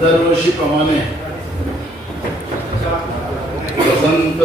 दरवर्षीप्रमाणे वसंत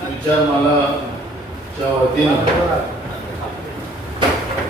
विचारमालाच्या वतीनं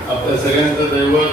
आपल्या सगळ्यांचं दैवत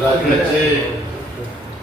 राज्याचे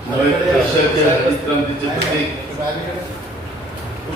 देशाचे हरितक्रांतीचे प्रतीक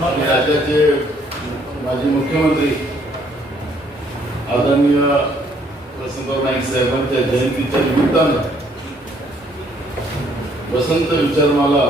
राज्याचे माजी मुख्यमंत्री आदरणीय वसंतराव नाईक साहेबांच्या जयंतीच्या निमित्तानं वसंत विचारमाला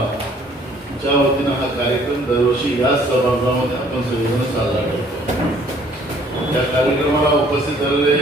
च्या वतीनं हा कार्यक्रम दरवर्षी याच सभागृहामध्ये आपण सगळेजण साजरा करतो. या कार्यक्रमाला उपस्थित झालेले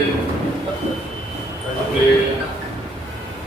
आपले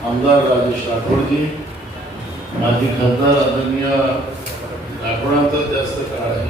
आमदार राजेश राठोडजी माजी खासदार आदरणीय राठोडांचा जास्त काळ आहे.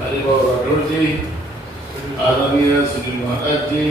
हरिभाऊ राठोडजी आदरणीय सुनील महाराजजी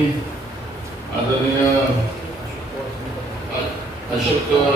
आदरणीय अशोक पवार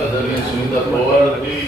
आदरणीय सुनीता पवारजी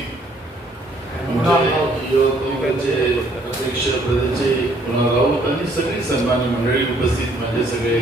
अध्यक्ष प्रदेशचे कुणाल राऊत आणि सगळी सन्मान्य मंडळी उपस्थित माझे सगळे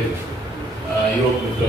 युवक मित्र.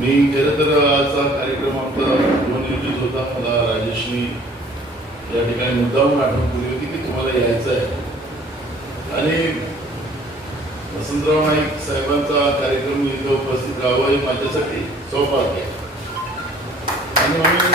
मी खरं तर आजचा कार्यक्रम आपला नियोजित होता. मला राजेशनी या ठिकाणी मुद्दाहून आठवण केली होती की तुम्हाला यायचं आहे. आणि वसंतराव नाईक साहेबांचा कार्यक्रम इथं उपस्थित राहावा हे माझ्यासाठी सौभाग्य आहे. आणि म्हणून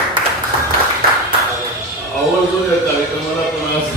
आवडतो या कार्यक्रमाला पण आज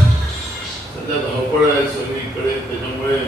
सध्या धावपळ आहे सगळीकडे त्याच्यामुळे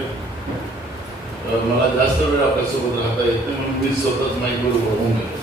मला जास्त वेळ आपल्यासोबत राहता येत नाही म्हणून स्वतःच माईकवर वाहून गेलो.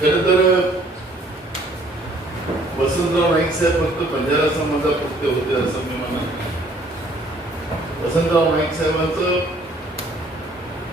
तर वसंतराव नाईक साहेब फक्त बंजारा फक्त होते असं मी म्हणत वसंतराव नाईक साहेबांचं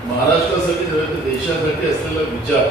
महाराष्ट्रासाठी तर देशासाठी असलेला विचार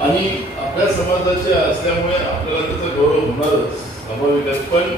आणि आपल्या समाजाचे असल्यामुळे आपल्याला त्याचा गौरव होणारच स्वाभाविक आहे पण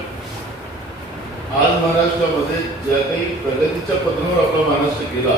आज महाराष्ट्रामध्ये ज्या काही प्रगतीच्या पथावर आपला महाराष्ट्र गेला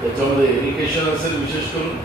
त्याच्यामध्ये एज्युकेशन असेल विशेष करून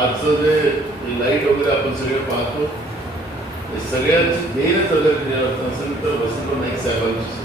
आजचं जे लाइट वगैरे आपण सगळे पाहतो हे सगळ्यांची मेनच अगर क्लिअर असेल तर वसंत नाईक साहेबांची.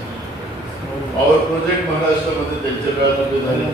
पॉवर प्रोजेक्ट महाराष्ट्रामध्ये त्यांच्या काळात उभे झाले.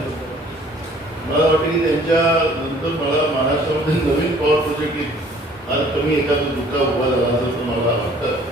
मला वाटतं की त्यांच्या नंतर मला महाराष्ट्रामध्ये नवीन पॉवर प्रोजेक्ट फार कमी एखादं दुःखा उभा झाला असं तर मला वाटतं?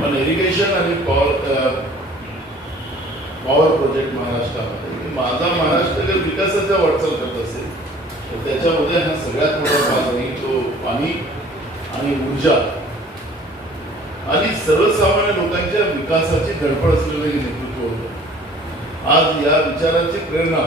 पण इरिगेशन आणि पॉवर पॉवर प्रोजेक्ट महाराष्ट्रामध्ये. म्हणजे माझा महाराष्ट्र जर विकासाच्या वाटचाल करत असेल तर त्याच्यामध्ये हा सगळ्यात मोठा भाग आहे तो पाणी आणि ऊर्जा. आणि सर्वसामान्य लोकांच्या विकासाची धडपड असलेलं हे नेतृत्व होतं. आज या विचारांची प्रेरणा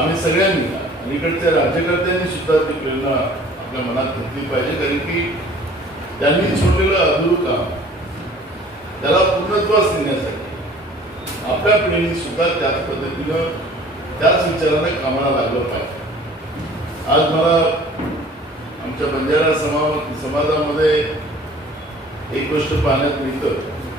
आम्ही सगळ्यांनी अलीकडच्या राज्यकर्त्यांनी सुद्धा ती प्रेरणा आपल्या मनात घेतली पाहिजे कारण की त्यांनी सोडलेलं अधुरू काम. त्याला पूर्णत्वास देण्यासाठी. आपल्या पिढीने सुद्धा त्याच पद्धतीनं त्याच विचाराने कामाला लागलं पाहिजे. आज मला आमच्या बंजारा समा समाजामध्ये एक गोष्ट पाहण्यात मिळतं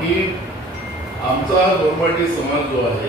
की आमचा हा गोरमाटी समाज जो आहे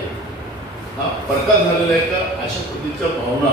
हा परका झालेला आहे का अशा पद्धतीच्या भावना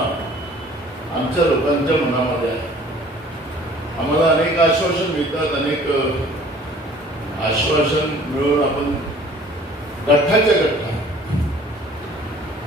आमच्या लोकांच्या मनामध्ये आहे आम्हाला अनेक आश्वासन मिळतात अनेक आश्वासन मिळून आपण गठ्ठाच्या गठ्ठा.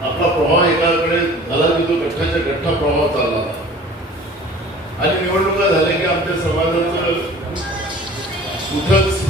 आपला प्रभाव एकाकडे झाला की तो गठ्ठाच्या गठ्ठा प्रभाव चालला. आणि निवडणुका झाल्या की आमच्या समाजाचं कुठंच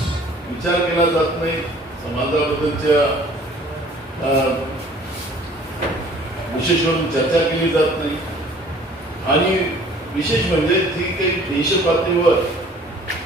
विचार केला जात नाही. समाजाबद्दलच्या विशेष करून चर्चा केली जात नाही. आणि विशेष म्हणजे ती काही देशपातळीवर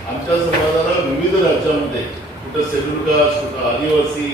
आमच्या समाजाला विविध राज्यामध्ये कुठं शेड्यूल कुठं आदिवासी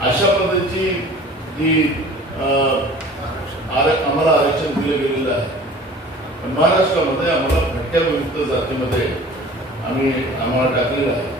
अशा पद्धतीची जी अं, आर- आम्हाला आरक्षण दिलं गेलेलं आहे. पण महाराष्ट्रामध्ये आम्हाला भटक्या विमुक्त जातीमध्ये आम्ही आम्हाला टाकलेलं आहे.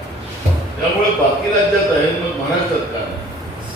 त्यामुळे बाकी राज्यात आहे मग महाराष्ट्रात का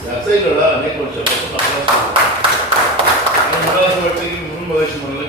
याचाही लढा अनेक वर्षापासून आपला मला असं वाटतं की म्हणून मगाशी म्हणलं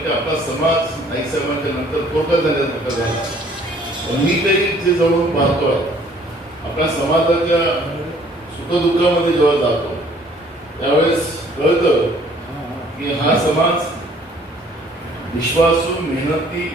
समाज नाईक साहेबांच्या नंतर फोकस झाल्यासारखा झाला पण मी काही जे जवळून पाहतोय आपल्या समाजाच्या सुखदुःखामध्ये जेव्हा जातो त्यावेळेस कळतं की हा समाज विश्वासू मेहनती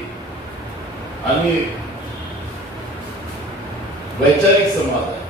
आणि वैचारिक समाज आहे.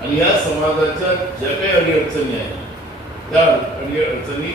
आणि या समाजाच्या ज्या काही अडीअडचणी आहेत त्या अडी अडचणी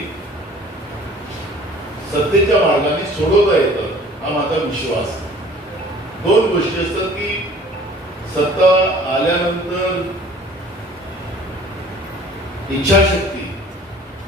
सत्तेच्या मार्गाने सोडवता येतं हा माझा विश्वास. दोन गोष्टी असतात की सत्ता आल्यानंतर इच्छाशक्ती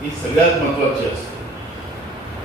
ही सगळ्यात महत्वाची असते.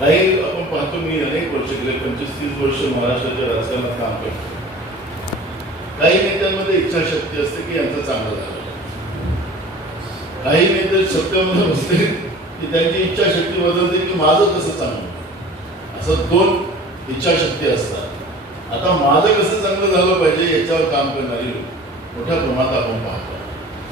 काही आपण पाहतो मी अनेक वर्ष गेले पंचवीस तीस वर्ष महाराष्ट्राच्या राजकारणात काम करतो. काही नेत्यांमध्ये इच्छाशक्ती असते की यांचं चांगलं झालं. काही नेते सत्तेमध्ये बसले की त्यांची इच्छाशक्ती बदलते की माझं कसं चांगलं असं दोन इच्छाशक्ती असतात. आता माझं कसं चांगलं झालं पाहिजे याच्यावर काम करणारी लोक मोठ्या प्रमाणात आपण पाहतो.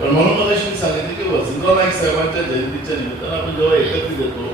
पण म्हणून मला मी सांगितलं की वसंतराव नाईक साहेबांच्या जयंतीच्या निमित्तानं आपण जेव्हा एकत्रित येतो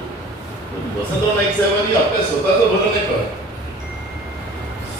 तर वसंतराव नाईक साहेबांनी आपल्या स्वतःचं भलं नाही करत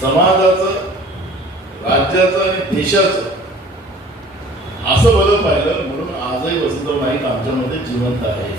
समाजाचं राज्याचं आणि देशाचं असं भलं पाहिलं म्हणून आजही वसंतराव नाईक आमच्यामध्ये जिवंत आहे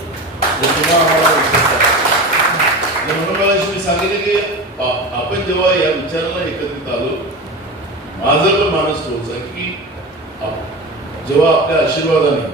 म्हणून मी सांगितलं की आपण जेव्हा या विचाराला एकत्रित आलो माझा पण माणूस तोच आहे की जेव्हा आपल्या आशीर्वादाने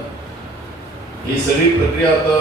ही सगळी प्रक्रिया आता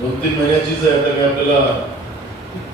दोन तीन महिन्याचीच आहे आता काही आपल्याला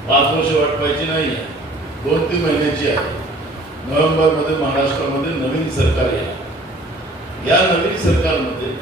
पाच वर्ष वाट पाहिजे नाही दोन तीन महिन्याची आहे. नोव्हेंबरमध्ये महाराष्ट्रामध्ये नवीन सरकार या या नवीन सरकारमध्ये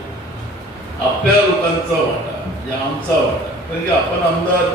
आपल्या लोकांचा वाटा या आमचा वाटा कारण की आपण आमदार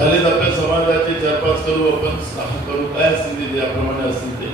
झालेत आपल्या समाजाचे चार पाच करू आपण स्थापन करू काय असतील ते त्याप्रमाणे असतील ते.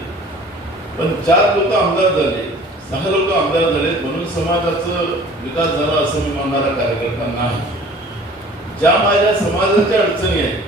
पण चार लोक आमदार झाले सहा लोक आमदार झाले म्हणून समाजाचं विकास झाला असं मी म्हणणारा कार्यकर्ता नाही. ज्या माझ्या समाजाच्या अडचणी आहेत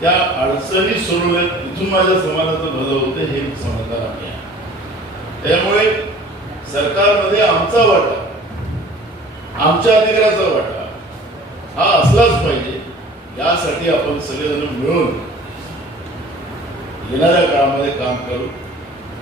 त्या अडचणी सोडवल्या इथून माझ्या समाजाचं भलं होते हे समजणार आम्ही त्यामुळे सरकारमध्ये आमचा वाटा आमच्या अधिकाराचा वाटा हा असलाच पाहिजे. यासाठी आपण सगळेजण मिळून येणाऱ्या काळामध्ये काम करू.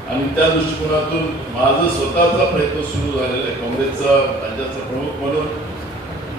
आणि त्या दृष्टिकोनातून माझं स्वतःचा प्रयत्न सुरू झालेला आहे. काँग्रेसचा राज्याचा प्रमुख म्हणून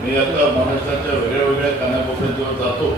मी आता महाराष्ट्राच्या वेगळ्या वेगळ्या कानाकोपऱ्यात जेव्हा जातो.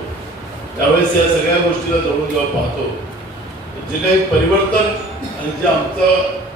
त्यावेळेस या सगळ्या गोष्टीला जवळून जेव्हा पाहतो. जे काही परिवर्तन आणि जे आमचा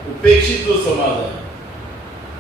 उपेक्षित जो समाज आहे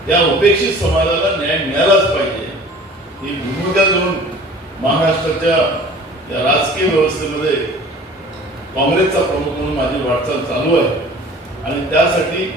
त्या उपेक्षित समाजाला न्याय मिळालाच पाहिजे. ही भूमिका घेऊन महाराष्ट्राच्या या राजकीय व्यवस्थेमध्ये काँग्रेसचा प्रमुख म्हणून माझी वाटचाल चालू आहे. आणि त्यासाठी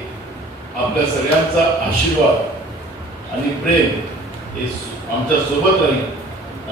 आपल्या सगळ्यांचा आशीर्वाद आणि प्रेम हे आमच्यासोबत राहील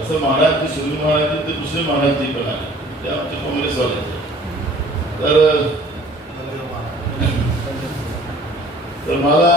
असं महाराज जे महाराज ते दुसरे महाराज जी पण आहे ते आमचे काँग्रेसवाले तर तर मला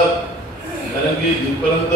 कारण की जिथपर्यंत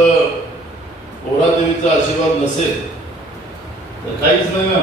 पोरादेवीचा आशीर्वाद नसेल तर काहीच नाही ना.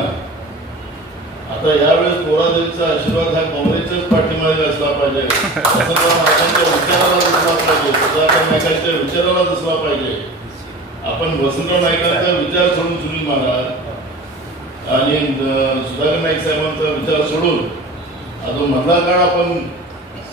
आता यावेळेस पोरादेवीचा आशीर्वाद हा काँग्रेसच्याच पाठीमागे असला पाहिजे. असं नाईकांच्या विचाराला दिसला पाहिजे सुधाकर नायकांच्या विचाराला दिसला पाहिजे. आपण वसंतराव नायकांचा विचार सोडून सुनील महाराज आणि सुधाकर नाईक साहेबांचा विचार सोडून आता मधला काळ आपण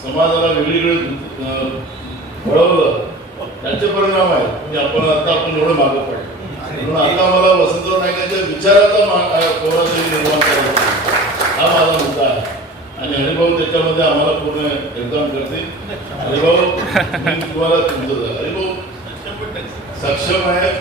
समाजाला वेगळीकडे अं, वळवलं त्याचे परिणाम आहेत. की आपण आता आपण एवढं मागं पडलं. म्हणून आता मला वसंतराव नाईकांच्या विचाराचा मा- निर्माण करायचा हा माझा मुद्दा आहे. आणि हरिभाऊ त्याच्यामध्ये आम्हाला पूर्ण योगदान करते हरिभाऊ मी तुम्हाला तुमचं हरिभाऊ सक्षम आहे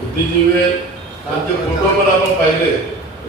बुद्धिजीवी आहेत त्यांचे फोटो पण आपण पाहिले.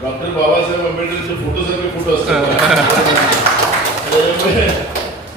डॉक्टर बाबासाहेब आंबेडकरचे फोटो सारखे फोटो असतात.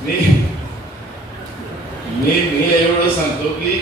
मी मी मी एवढं सांगतो की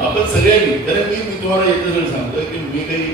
आपण सगळ्यांनी कारण मी मी तुम्हाला एकच वेळ सांगतो की मी काही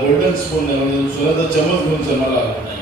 गोल्डन स्पून म्हणजे सोन्याचा चमच घेऊन जन्माला आला नाही.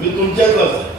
मी तुमच्यातलाच आहे.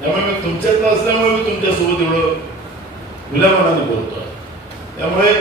त्यामुळे मी तुमच्यातला असल्यामुळे मी तुमच्यासोबत एवढं खुल्या बोलतो आहे त्यामुळे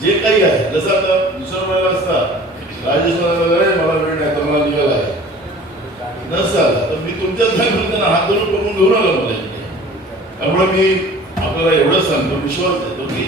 जे काही आहे जसं आता दुसरा वेळेला असता राजेश्वराला मला वेळ नाही तर मला निघाला आहे. नसाल तर मी तुमच्याच त्यांना हात धरून बघून घेऊन आलो मला त्यामुळे मी आपल्याला एवढंच सांगतो विश्वास देतो की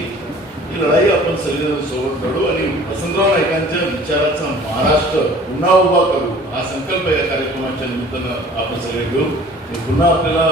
ही लढाई आपण सगळेजण सोबत लढू आणि वसंतराव नाईकांच्या विचाराचा महाराष्ट्र पुन्हा उभा करू हा संकल्प या कार्यक्रमाच्या निमित्तानं आपण सगळे घेऊ. पुन्हा आपल्याला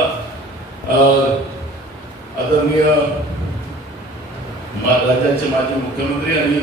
अं, आदरणीय राज्याचे माजी मुख्यमंत्री आणि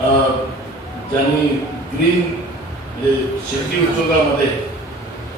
अं, ज्यांनी ग्रीन म्हणजे शेती उद्योगामध्ये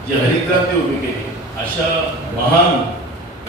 जी हरितक्रांती उभी केली अशा महान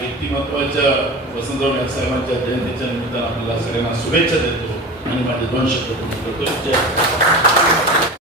व्यक्तिमत्वाच्या वसंतराव नाईक साहेबांच्या जयंतीच्या निमित्तानं आपल्याला सगळ्यांना शुभेच्छा देतो आणि माझे दोन शब्द करतो. जय.